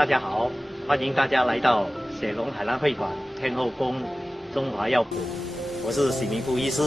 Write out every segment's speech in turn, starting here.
大家好，欢迎大家来到雪龙海南会馆天后宫中华药谱，我是许明富医师。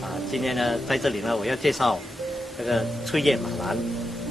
啊，今天呢，在这里呢，我要介绍这个翠叶马兰。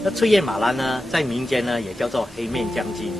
那翠叶马兰呢，在民间呢也叫做黑面将军，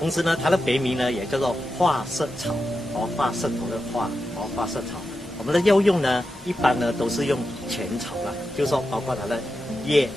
同时呢，它的别名呢也叫做化色草，哦，化色头的化，哦，化色草。我们的药用呢，一般呢都是用全草啦，就是说包括它的叶、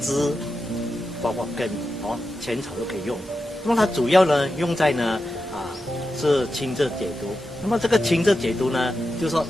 枝。包括根哦，全草都可以用。那么它主要呢用在呢啊是清热解毒。那么这个清热解毒呢，就是说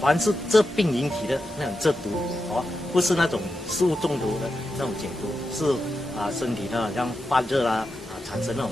凡是这病引起的那种热毒哦，不是那种食物中毒的那种解毒，是啊身体呢像发热啦啊产生那种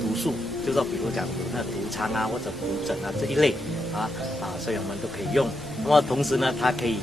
毒素，就是说比如讲那毒疮啊或者毒疹啊这一类啊啊，所以我们都可以用。那么同时呢，它可以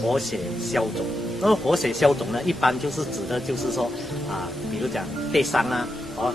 活血消肿。那么活血消肿呢，一般就是指的，就是说，啊，比如讲跌伤啊，哦，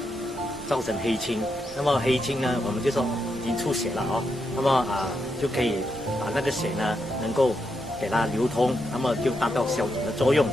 造成黑青，那么黑青呢，我们就说已经出血了哦，那么啊，就可以把那个血呢，能够给它流通，那么就达到消肿的作用。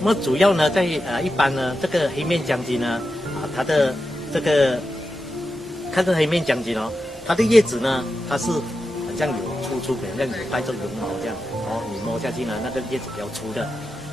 那么主要呢，在呃一般呢，这个黑面将军呢，啊，它的这个看这黑面将军哦，它的叶子呢，它是好像有。粗粗，好像有带着绒毛这样，哦，你摸下去呢，那个叶子比较粗的，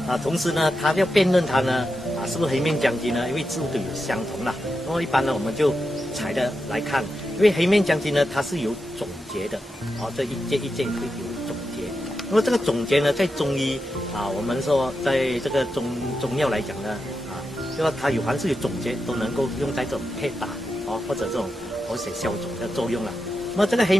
啊，同时呢，它要辨认它呢，啊，是不是黑面将军呢？因为字都有相同啦。那么一般呢，我们就采的来看，因为黑面将军呢，它是有总结的，哦，这一件一件会有总结。那么这个总结呢，在中医啊，我们说在这个中中药来讲呢，啊，就说它有凡是有总结，都能够用在这种配打，哦，或者这种活血消肿的作用了。那么这个黑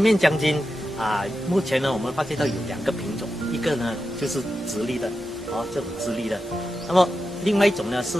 面将军。啊，目前呢，我们发现到有两个品种，一个呢就是直立的，哦，这种直立的，那么另外一种呢是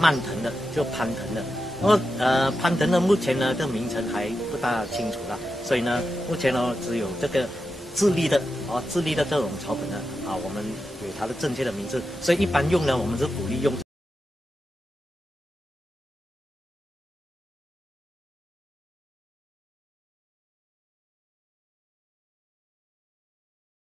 蔓藤的，就攀藤的。那么呃，攀藤呢，目前呢这名称还不大清楚了，所以呢，目前呢只有这个直立的，哦，直立的这种草本呢，啊，我们有它的正确的名字，所以一般用呢，我们是鼓励用。